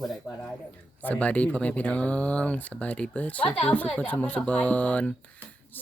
คนใดปลาได้เด้อสบายดีพ่อแม่พี่น้องสบายดีเบิดสุขุสุขคนสมองสุบอน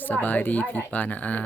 สบายดีพี่ปานาอา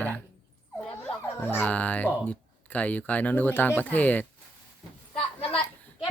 ว่าอยู่ไกลอยู่ไกลเน้องนึกว่าต่างประเทศ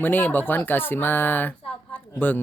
มื้อนี้บอกวันกะสิมาเบิ่ง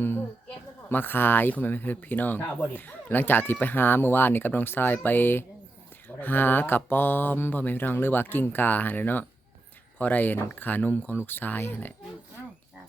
มาขายพ่อแม่พี่น้องข้าวบ่นี่หลังจากที่ไปหาเมื่อวานนี่กับน้องทรายไป หากระป้อมพ่อแม่พี่น้องหรือว่ากิ้งกาหั่นแหละเนาะพอได้เห็นขานมของลูกชายนั่นแหละ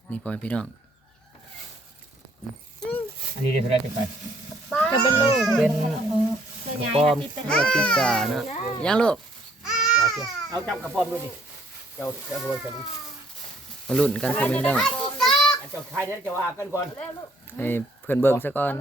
นี่พ่อแม่พี่น้อง อันนี้ได้เท่าไหร่จะไปจะเป็นโลกเป็นกระป้อมหรือว่ากิ้งกาเนาะยังลูกเอาเชียวเอาจับกระป๋อมดูดิเจ้าเจ้าโรยกันมาลุ้นกันพ่อแม่พี่น้องอันเจ้าชายเนี่ยจะว่ากันก่อนให้เพื่อนเบิ่งซะก่อน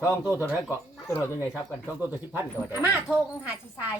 ช่องตัวตัวไหนเกาะตัวหน่อยตัวใหญ่ทับกันช่องตัวตัวสิบพันตัวใหญ่มาทงหาชิชัย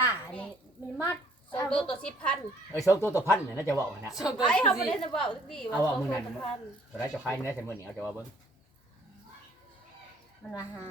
ป่านี่มันมัด สองตัวตัวสิบพันเอ้ยช่องตัวตัวพันเนี่ยน่าจะว่านะไอ้เขาไม่ได้จะบอกสักดีว่าเอาสว่าองมึงตัวนั่นตัวพันตัวไหนจะขายเนี่ยแต่เมื่อนี้เอาจะว่าเบิ้งมันว่าหา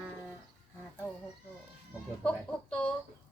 หาโตหกโตผมตัวหตัวกไหนหกตัว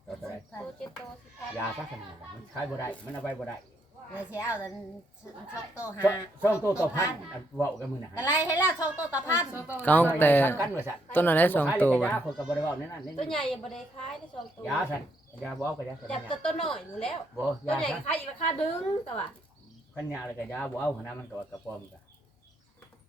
ตัวตัวไหนตัวเจ็ดตัวสิบพันยาสักขนาดมันขายบ่ได้มันเอาไปบ่ได้เลยเชียวแต่ชกโตหาช่องตัวตัวพันว่ากันมึงนะอะไรให้ล่าชกโตตะพันเก้าแต่กันว่าสั่นต้นอะไรสองตัวยาคนกับบริวารนั่นนั่นตัวใหญ่ยังไม่ได้ขายได้สองตัวยาสั่น ยาบ่เอาไปยาจับตัวตัวหน่อยอยู่แล้วบ่ตัวยาใหญ่สั่นขายอีกราคาดึงแต่ว่าขันยาอะไรกับยาบ่เอาหนามันก็กระป๋อมกัน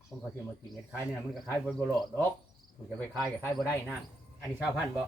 ผมเขาที่มากินขายเนี่ยมันก็ขายบ่บ่หลอดดอกมันจะไปขายก็ขายบ่ได้นั่นอันนี้ชาวพันบ่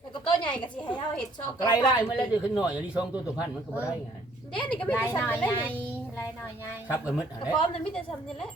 แล้วก็ตัวใหญ่ก็สิให้เฮาเห็ดชอบไกลได้เมื่อแล้วจะขึ้นหน่อยอยู่ที่ช่องตัวตัวพันมันก็บ่ได้ไงเด่นนี่ก็ไม่ลาได้ยหน่ซ้ำอยเลยไงนี่ลายหน่อยไงครับเออมึดกอะระไรป๋อมนั้นไม่ได้ซ้ำนี่แหละ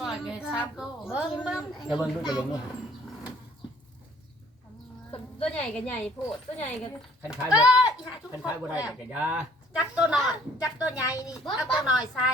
หน่อยแกชามโตเบิ้งเบิ้งจะเบิ่งดูจะเบิ่งดู ตัวใหญ่ก็ใหญ่โพดตัวใหญ่ก็ขันขายบ่อีหาทุกขันคขายนบ่ได้ก็ยาจับตัวหน่อย จับตัวใหญ่นี่เอาตัวหน่อยใส่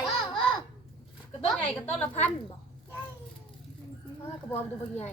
ก็ตัวใหญ่ก็ตัวละพันบอกกระป๋อมตัวใหญ่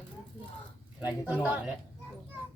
อะไรที่ตัวน้อยแหละ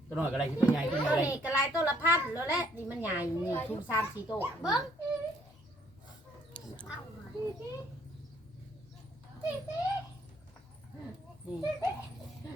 ตัวน้อยก็อะไรที่ตัวใหญ่ตัวใหญ่ตัวอะไร นี้กระไรตัวละพันแล้วแหละนี่มันใหญ่นี่ทุ่มสามสี่โตเบิ้งนี่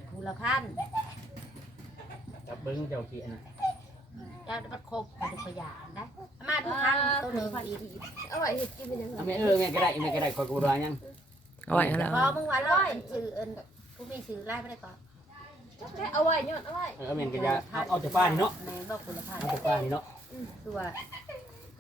คูละพัน จับเบิ่งเจ้าขี้อันนั้นแล้วมันครบมาดูขยะนะมาดูพันตัวหนึ่งพอดีเอาไว้เห็ดกินเป็นยังไงเอาแม่เออแม่ก็ได้แม่ก็ได้คอยกูรอยังเอาไว้นั่นแหละพอมึงว่าร้อยชื่อเอินกูมีชื่อไล่ไม่ได้ก่อนเอาไว้ยอดเอาไว้เออแม่ก็จะเอาเอาแต่ป้านี่เนาะแม่บอกคุณภาพเอาแต่ป้านี่เนาะตัว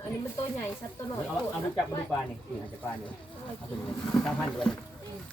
อันนี้มันตัวใหญ่ซับตัวหน่อยเอาโพดเอาจับบ่ได้ป้านี่นี่เอาแต่ป้านี่เอาเป็นสามพันตัว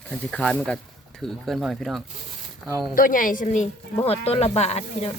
คันสิขายมันก็ ถือเกินพ่อแม่พี่น้อง เอาตัวใหญ่สินี่บ่หอดตัวละบาทพี่น้อง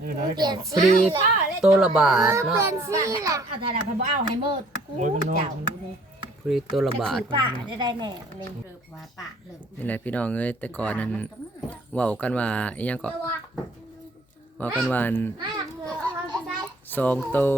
เออน้อยพอดีตัวละบาทเนาะซี่แหละเอาแต่ละพอเอาให้หมดกูเจ้าพอดีตัวละบาทป่าได้ได้แน่เลยเลิกว่าป่าเลิกนี่แหละพี่น้องเอ้ยแต่ก่อนนั้นเว้ากันว่าอีหยังก็เว้ากันว่าอันสองตัว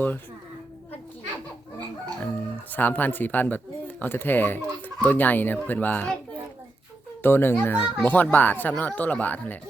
อันสามพันสี่พันแบบเอาแต่แท้ๆตัวใหญ่เนี่ยเพิ่นว่า ตัวหนึ่งนะบ่ฮอดบาทซ้ำเนาะตัวละบาทนั่นแหละ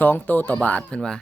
สองตัวต่อบาทเพิ่นว่า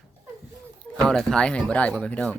เอาแต่ขายให้บ่ได้บ่แม่นพี่น้อง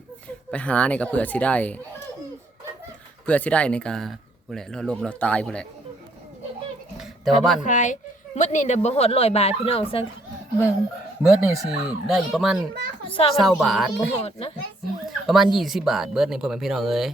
ไปหานี่ก็เพื่อสิได้ เพื่อสิได้นี่ก็ผู้แหละเราล้มเราตายผู้แหละ แต่ว่าบ้านขายมุดนี่เดี๋ยวบ่หอดร้อยบาทพี่น้องซังเบิ่งเบิร์ดนี่สิได้อยู่ประมาณ เศร้าบาท บ่หอดนะประมาณ 20 บาท เบิร์ดนี่พ่อแม่พี่น้องเอ้ย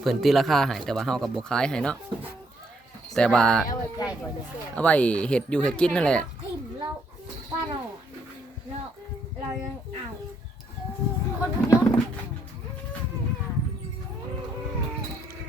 เพิ่นตีราคาให้แต่ว่าเฮาก็บ่ขายให้เนาะ แต่ว่าใจกว่าเนี่ยเอาไว้เฮ็ดอยู่เฮ็ดกินนั่นแหละถิ่มเราป้าเราเราเรายังเอาคนพยศ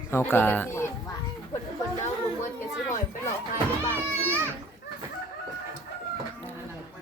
เฮาก็คนคนเดาบ่หมดก็สิหน่อยไปหลอกขายในบ้าน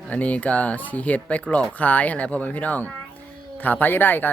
อันนี้ก็สิเฮ็ดไปหลอกขายหั่นแหละพ่อแม่พี่น้องถ้าใครอยากได้ก็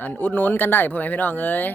อันอุดหนุนกันได้พ่อแม่พี่น้องเอ้ย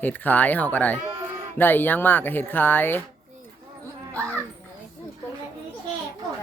เฮ็ดขายเฮาก็ได้ ได้อิหยังมากก็เห็ดขายแค่กด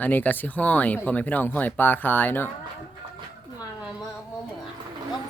อันนี้ก็สิห้อยพ่อแม่พี่น้องห้อยปลาขายเนาะ มาเมื่อเมื่อเมื่อ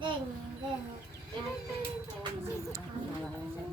เด้งเด้ง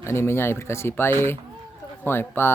อันนี้ไม่ใหญ่เพิ่นก็สิไปห้อยปลา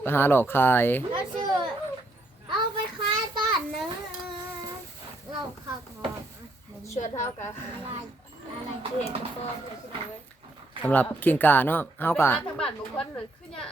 ไปหาหลอกขายก็ชื่อเอาไปคายตอนนึงเราเข้าทอดเชื่อเท่ากับอะไรอะไรเห็นกระป๋อมเลยพี่น้องเว้ยสำหรับกิ้งก่าเนาะเฮาก็ไปหทางบ้านบางคนเลยคือเนี่ย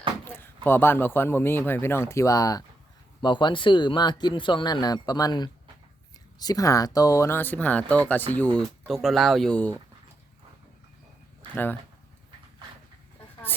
เพอบ้านบ่ควันบ่มีพ่อแม่พี่น้องที่ว่าบ่ควันซื้อมากินช่วงนั้นน่ะประมาณ15โตเนาะ15โตก็สิอยู่ตกราวๆอยู่อะไรวะ รา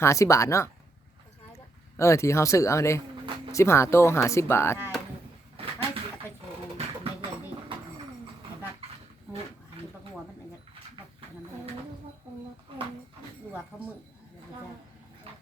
คา40 50บาทเนาะคล้ายๆนะเออที่เฮาซื้อเอาเด้15โต50บาทให้สิเอาไปโชว์ในเดือนนี้ให้บักหมูอันนี้บักหัวมันอันนี้บักอันนั้นไม่ได้ดูว่าเขามือเดี๋ยวมันจะ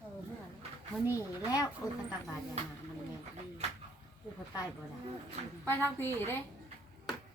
เออเมื่อนะมันนี่แล้วโอ้ยตะกะบาดยามามันแม่นดีผู้เขาใต้บ่ได้ไปทางพี่เด้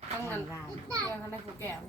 ทางทานั้นงร้านเรื่องทางในผู้แก้ว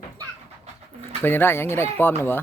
เป็นจังได๋ยังยังได้กระป้อมน่ะบ่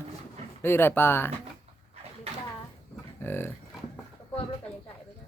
หรือได้ปลาลูกตา เออกระป๋อมแล้วก็ยังจ่ไปนะ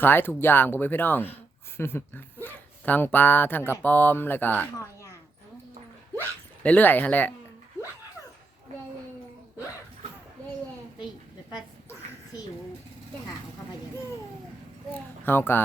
ขายทุกอย่างบ่ไปพี่น้อง ทั้งปลาทั้งกระป้อมแล้วก็หอยอะเรื่อยๆหั่นแหละตีไปปัดสิวขาวเข้าไปอย่างเฮาก็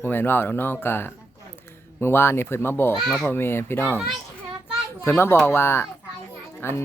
บ่แม่นว่าดอกเนาะก็เมื่อวานนี่เพิ่นมาบอกเนาะพ่อแม่พี่น้อง เพิ่นมาบอกว่า อัน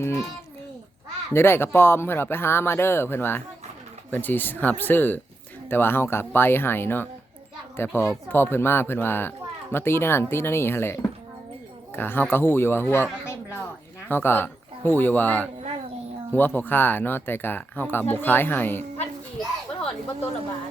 อยากได้กระป๋อมเพิ่นว่าไปหามาเด้อเพิ่นว่าเพิ่นสิรับซื้อแต่ว่าเฮาก็ไปให้เนาะแต่พอพอเพิ่นมาเพิ่นว่ามาตีนั่นนั่นตีนั่นนี่หั่นแหละก็เฮาก็ฮู้อยู่ว่าหัวเต็มร้อยนะเฮาก็ฮู้อยู่ว่าหัวพ่อค้าเนาะแต่ก็เฮาก็บ่ขายให้พันกีบมันหอนี่บ่ตัวละบาท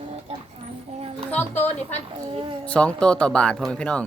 สองตัวนี่พันกีบสองโตต่อบาทพ่อแม่พี่น้อง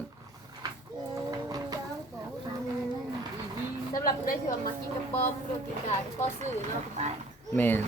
สำหรับผู้ ได้ที่ว่ามากินกระป๋อมโดนกินกาก็ซื้อเนาะแม่น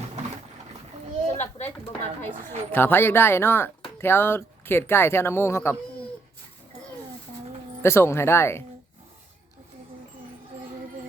สำหรับผู้ได้ที่บ่มาไทยซื่อๆถ้าใครอยากได้เนาะแถวเขตใกล้แถวน้ำมูกเขากับไปส่งให้ได้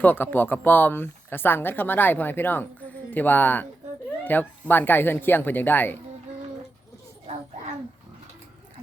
พวกกระปอกกระปอมกระสั่งกันเข้ามาได้พ่อแม่พี่น้อง ที่ว่าแถวบ้านใกล้เฮือนเคียงเพิ่นอยากได้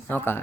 เขาก็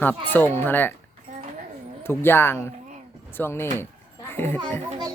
หับส่งนั่นแหละทุกอย่างช่วงนี้ เป็นรถได้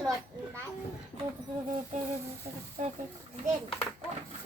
เด่น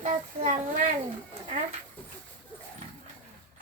เราเครื่องมันอะ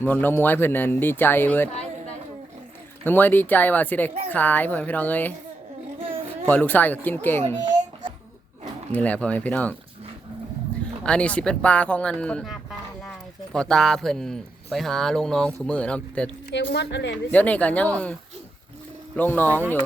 มนต์น้องมวยเพิ่นนั่นดีใจเบิดขายได้ทุกน้องมวยดีใจว่าสิได้ขายพ่อแม่พี่น้องเอ้ยพอลูกชายก็กินเก่ง นี่แหละพ่อแม่พี่น้อง อันนี้สิเป็นปลาของอันคนหาปลาลายพอตาเพิ่นไปหาลงน้องผู้มือเนาะแต่เฮงมดอะไรเดี๋ยวนี้ก็ยังลงน้องอยู่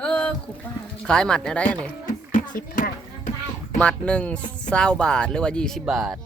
เออขุป้าขายหมัดได้อันนี้สิบพันหมัดหนึ่งเศร้าบาทหรือว่ายี่สิบบาท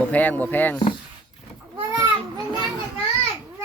บ่แพงบ่แพงเมื่อไหร่เป็นยังไงเน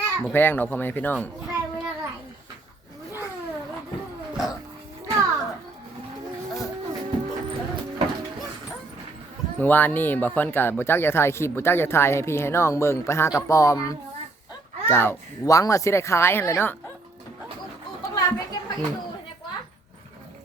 าะบ่แพงดอกพ่อแม่พี่น้องไปเมื่อไหร่ก็เมื่อวานนี่บ่คนก็บ่จักอยากถ่ายคลิปบ่จักอยากถ่ายให้พี่ให้น้องเบิ่งไปหากระปอมเจ้าหวังว่าสิได้ขายหั่นแหละเนาะอูต้อง ลาไปเก็บผัก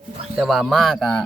อีตูเนี่ยกว่าแต่ว่ามากอะ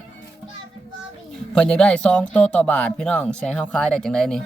เพิ่นอยากได้ซองโตวต่อบาทพี่น้องแสงเฮาขายได้จังไดนี่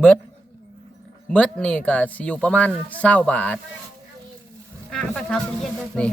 เบิดเบิดนี่ก็สิอยู่ประมาณ20บาท อะปลาเขาตู้เย็นด้วยนี่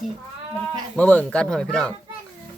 สิบริการมาเบิ่งกันพ่อแม่พี่น้อง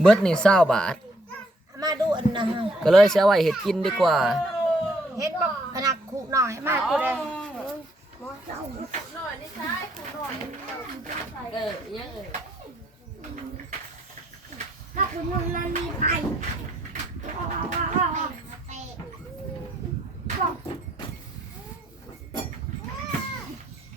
เบิดนี่20บาท มาดูอันนะฮะก็เลยสิเอาไว้เฮ็ดกินดีกว่า เห็นบอกขนาดคุหน่อยมาตัวเลย เออยังเออถ้าคุณนุ่นนั่นมีไปเ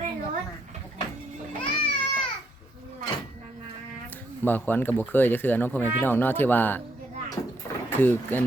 ป็นรบ่าวขวัญก็บ่เคยจะเทื่อเนาะพ่อแม่พี่น้องเนาะที่ว่า คือกัน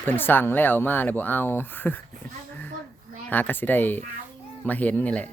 เพิ่นสั่งแล้วมาแล้วบ่เอา หาก็สิได้ มาเห็นนี่แหละ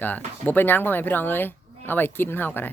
ก็บ่เป็นหยังพ่อแม่พี่น้องเอ้ยเอาไว้กินเฮาก็ได้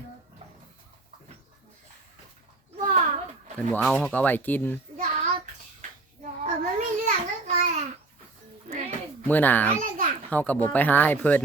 บอกเพิ่นบ่เอาเฮาก็เอาไว้กินเดี๋ยวเออมันไม่เรื่องก็ก่อนแหละมื้อหน้าอะไรกันเฮาก็บ่ไปหาให้เพิ่น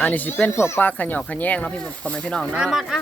อันนี้สิเป็นพวกปลาขะหยอกขะแยงเนาะพี่พ่อแม่พี่น้องน้ำเนาะ มันอะ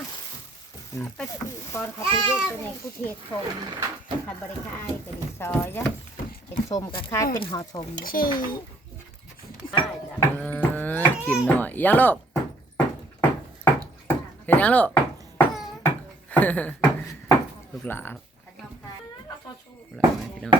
อืม ไปก่อนเขาไปเย็ดตัวนี้กูเทศชมขันบริการเป็นซอยจ้ะเป็นชมกับค่ายเป็นห่อชมชีได้จ้ะเออขิมหน่อยอีหยังลูกเห็นหยังลูก ลูกหลานเขาชูแล้วพ่อแม่พี่น้อง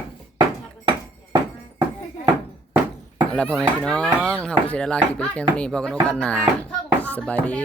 เอาละพ่อแม่พี่น้องเฮาก็สิได้ลาคลิปไปเพียงเท่านี้พอกันโอกาสหน้าสบายดี